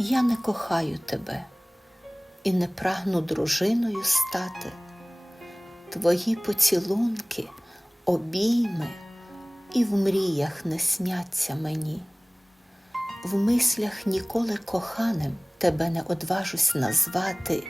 Я не кохаю тебе і не прагну дружиною стати. Твої поцілунки, обійми і в мріях не сняться мені. В мислях ніколи коханим тебе не одважусь назвати.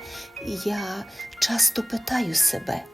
Я часто питаю себе,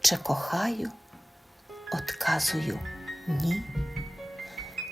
чи кохаю? Отказую ні.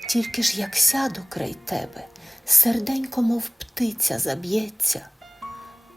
Тільки ж як сяду край тебе, серденько, мов птиця, заб'ється.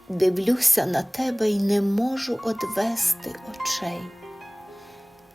Дивлюся на тебе і не можу одвести очей.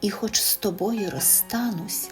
І хоч з тобою розстанусь,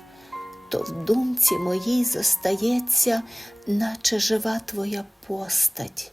то в думці моїй зостається, наче жива твоя постать,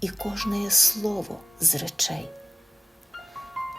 і кожне слово з речей.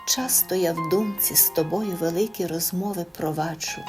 Часто я в думці з тобою великі розмови проваджу,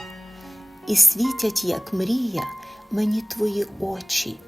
і світять, як мрія, мені твої очі,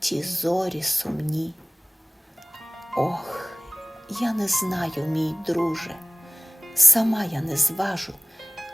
ті зорі сумні. Ох, я не знаю, мій друже, сама я не зважу,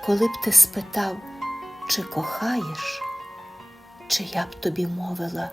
коли б ти спитав, чи кохаєш, чи я б тобі мовила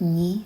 ні.